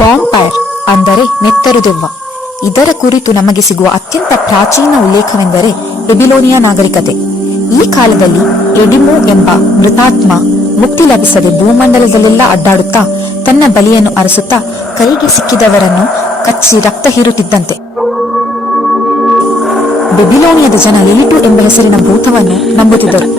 ವಾಂಪೈರ್, ಅಂದರೆ ನೆತ್ತರುದೆವ್ವ. ಇದರ ಕುರಿತು ನಮಗೆ ಸಿಗುವ ಅತ್ಯಂತ ಪ್ರಾಚೀನ ಉಲ್ಲೇಖವೆಂದರೆ ಬೆಬಿಲೋನಿಯಾ ನಾಗರಿಕತೆ. ಈ ಕಾಲದಲ್ಲಿ ಎಡಿಮೋ ಎಂಬ ಮೃತಾತ್ಮ ಮುಕ್ತಿ ಲಭಿಸದೆ ಭೂಮಂಡಲದಲ್ಲೆಲ್ಲ ಅಡ್ಡಾಡುತ್ತಾ ತನ್ನ ಬಲಿಯನ್ನು ಅರಸುತ್ತಾ ಕೈಗೆ ಸಿಕ್ಕಿದವರನ್ನು ಕಚ್ಚಿ ರಕ್ತ ಹೀರುತ್ತಿದ್ದಂತೆ. ಬೆಬಿಲೋನಿಯದ ಜನ ಎಲಿಟು ಎಂಬ ಹೆಸರಿನ ಭೂತವನ್ನು ನಂಬುತ್ತಿದ್ದರು.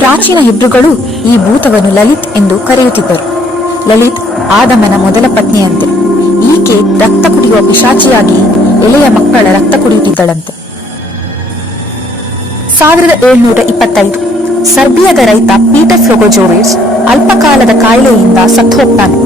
ಪ್ರಾಚೀನ ಹಿಬ್ರುಗಳು ಈ ಭೂತವನ್ನು ಲಲಿತ್ ಎಂದು ಕರೆಯುತ್ತಿದ್ದರು. ಲಲಿತ್ ಆದಮನ ಮೊದಲ ಪತ್ನಿಯಂತೆ. ಈಕೆ ರಕ್ತ ಕುಡಿಯುವ ಪಿಶಾಚಿಯಾಗಿ ಎಳೆಯ ಮಕ್ಕಳ ರಕ್ತ ಕುಡಿಯುತ್ತಿದ್ದಳಂತೆ. ಸಾವಿರದ ಏಳ್ನೂರ ಇಪ್ಪತ್ತೈದು, ಸರ್ಬಿಯಾದ ರೈತ ಪೀಟರ್ ಫ್ಲೊಗೊಜೋವಿಸ್ ಅಲ್ಪಕಾಲದ ಕಾಯಿಲೆಯಿಂದ ಸತ್ತು ಹೋಗ್ತಾನೆ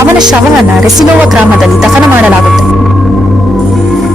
ಅವನ ಶವವನ್ನ ರೆಸಿಲೋವ ಗ್ರಾಮದಲ್ಲಿ ದಫನ ಮಾಡಲಾಗುತ್ತೆ.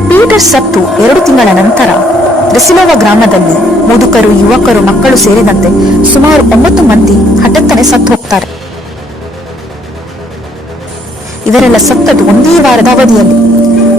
ಪೀಟರ್ ಸತ್ತು ಎರಡು ತಿಂಗಳ ನಂತರ ರೆಸಿಲೋವ ಗ್ರಾಮದಲ್ಲಿ ಮುದುಕರು, ಯುವಕರು, ಮಕ್ಕಳು ಸೇರಿದಂತೆ ಸುಮಾರು ಒಂಬತ್ತು ಮಂದಿ ಹಠತ್ತನೆ ಸತ್ತು ಹೋಗ್ತಾರೆ ಇವರೆಲ್ಲ ಸತ್ತದ್ದು ಒಂದೇ ವಾರದ ಅವಧಿಯಲ್ಲಿ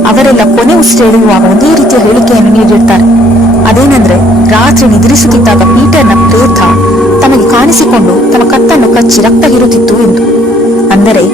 ಅವರೆಲ್ಲ ಕೊನೆ ಉಸಿರೆಳೆಯುವಾಗ ಒಂದೇ ರೀತಿಯ ಹೇಳಿಕೆಯನ್ನು ನೀಡಿರ್ತಾರೆ. ಅದೇನೆಂದ್ರೆ, ರಾತ್ರಿ ನಿದ್ರಿಸುತ್ತಿದ್ದಾಗ ಪೀಟರ್ನ ಪ್ರೇತ ತಮಗೆ ಕಾಣಿಸಿಕೊಂಡು ತಮ್ಮ ಕತ್ತನ್ನು ಕಚ್ಚಿ ರಕ್ತ ಹೀರುತ್ತಿತ್ತು ಎಂದು. ಅಂದರೆ,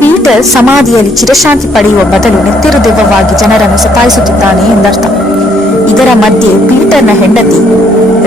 ಪೀಟರ್ ಸಮಾಧಿಯಲ್ಲಿ ಚಿರಶಾಂತಿ ಪಡೆಯುವ ಬದಲು ನೆತ್ತಿರು ದೆವ್ವವಾಗಿ ಜನರನ್ನು ಸತಾಯಿಸುತ್ತಿದ್ದಾನೆ ಎಂದರ್ಥ. ಇದರ ಮಧ್ಯೆ ಪೀಟರ್ನ ಹೆಂಡತಿ.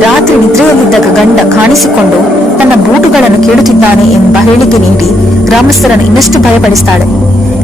ರಾತ್ರಿ ನಿದ್ರೆಯಲ್ಲಿದ್ದಾಗ ಗಂಡ ಕಾಣಿಸಿಕೊಂಡು ತನ್ನ ಬೂಟುಗಳನ್ನು ಕೇಳುತ್ತಿದ್ದಾನೆ ಎಂಬ ಹೇಳಿಕೆ ನೀಡಿ ಗ್ರಾಮಸ್ಥರನ್ನು ಇನ್ನಷ್ಟು ಭಯಪಡಿಸ್ತಾಳೆ.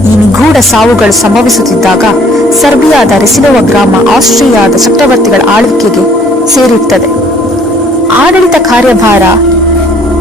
ಈ ನಿಗೂಢ ಸಾವುಗಳು ಸಂಭವಿಸುತ್ತಿದ್ದಾಗ ಸರ್ಬಿಯಾದ ರೆಸಿಲೋವ ಗ್ರಾಮ ಆಸ್ಟ್ರಿಯಾದ ಚಕ್ರವರ್ತಿಗಳ ಆಳ್ವಿಕೆಗೆ ಸೇರಿರುತ್ತದೆ. ಆಡಳಿತ ಕಾರ್ಯಭಾರ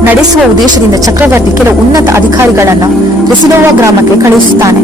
ನಡೆಸುವ ಉದ್ದೇಶದಿಂದ ಚಕ್ರವರ್ತಿ ಕೆಲವು ಉನ್ನತ ಅಧಿಕಾರಿಗಳನ್ನು ರೆಸಿಲೋವಾ ಗ್ರಾಮಕ್ಕೆ ಕಳುಹಿಸುತ್ತಾನೆ.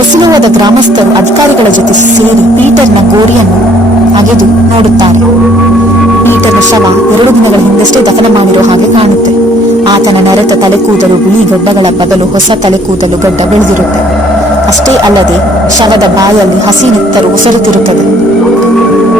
ರೆಸಿಲೋವಾದ ಗ್ರಾಮಸ್ಥರು ಅಧಿಕಾರಿಗಳ ಜೊತೆ ಸೇರಿ ಪೀಟರ್ನ ಗೋರಿಯನ್ನು ಅಗೆದು ನೋಡುತ್ತಾರೆ. ಪೀಟರ್ನ ಶವ ಎರಡು ದಿನಗಳ ಹಿಂದಷ್ಟೇ ದಫನ ಮಾಡಿರೋ ಹಾಗೆ ಕಾಣುತ್ತೆ. ಆತನ ನೆರೆತ ತಲೆಕೂದಲು ಬಿಳಿ ಗಡ್ಡಗಳ ಬದಲು ಹೊಸ ತಲೆಕೂದಲು ಗಡ್ಡ ಬೆಳೆದಿರುತ್ತೆ. ಅಷ್ಟೇ ಅಲ್ಲದೆ ಶವದ ಬಾಯಲ್ಲಿ ಹಸಿ ನೆತ್ತರು ಉಸರುತ್ತಿರುತ್ತದೆ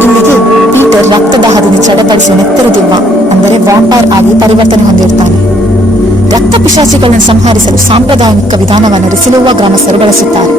ಇಲ್ಲಿಗೆ ಪೀಟರ್ ರಕ್ತದಾಹದಿಂದ ಚಡಪಡಿಸುವ ನೆತ್ತರು ದೆವ್ವ ಅಂದರೆ ವಾಂಪಾರ್ ಆಗಿ ಪರಿವರ್ತನೆ ಹೊಂದಿರುತ್ತಾನೆ. ರಕ್ತ ಪಿಶಾಚಿಗಳನ್ನು ಸಂಹರಿಸಲು ಸಾಂಪ್ರದಾಯಿಕ ವಿಧಾನವನ್ನು ರಿಸಿಲುವ ಗ್ರಾಮಸ್ಥರು ಬಳಸುತ್ತಾರೆ.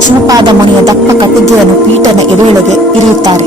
ಚೂಪಾದ ಮುನಿಯ ದಪ್ಪ ಕಟ್ಟಿಗೆಯನ್ನು ಪೀಠನ ಎದೆಯೊಳಗೆ ಇರಿಯುತ್ತಾರೆ.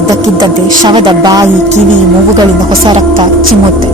ಇದ್ದಕ್ಕಿದ್ದಂತೆ ಶವದ ಬಾಯಿ, ಕಿವಿ, ಮೂಗುಗಳಿಂದ ಹೊಸ ರಕ್ತ ಚಿಮ್ಮುತ್ತೆ.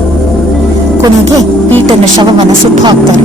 ಕೊನೆಗೆ ಪೀಠನ ಶವವನ್ನು ಸುಟ್ಟು ಹಾಕ್ತಾರೆ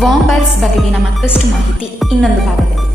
ವಾಂಬರ್ಸ್ ಬಗೆಗಿನ ಮತ್ತಷ್ಟು ಮಾಹಿತಿ ಇನ್ನೊಂದು ಭಾಗದಲ್ಲಿ.